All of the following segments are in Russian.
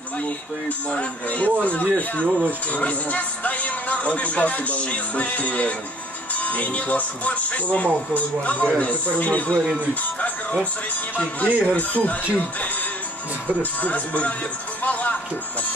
Ну, стоит маленькая. Вон есть елочка. Вот туда сюда большую это. Ламав коли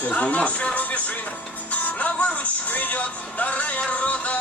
тепер у нас. Зараз буде смерть. На выручку идет вторая рота.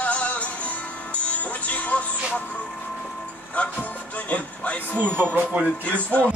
Утихло все вокруг, как будто не пойму. Служба проходит, телефон.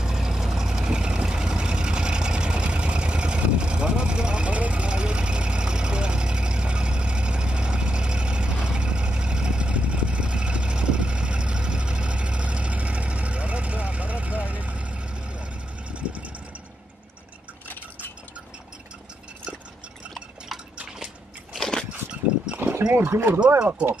se mordeu, mordou ela, Copa?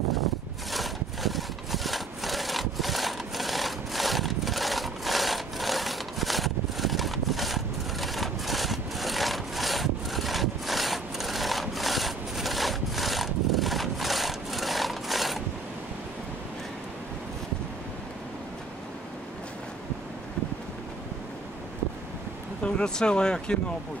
Это уже целое кино будет.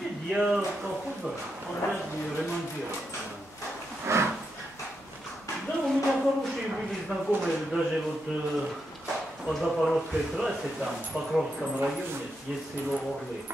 Нет, я колхоза подрядный ремонтировал. Да, у меня хорошие были знакомые, даже вот э, по Запорожской трассе, там, в Покровском районе, есть село Орлы.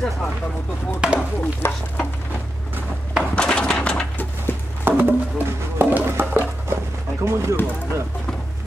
Дивіться, а там ото порта крутиш. Командиром, да.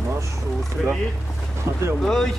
Наш ось. Да. А де він? Ой.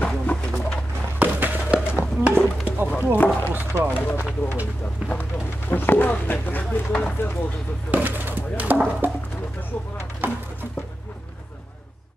Автограф поставив. Хоч ладно, командир ВНЦ должен за все. А я не знаю. Та що порадити?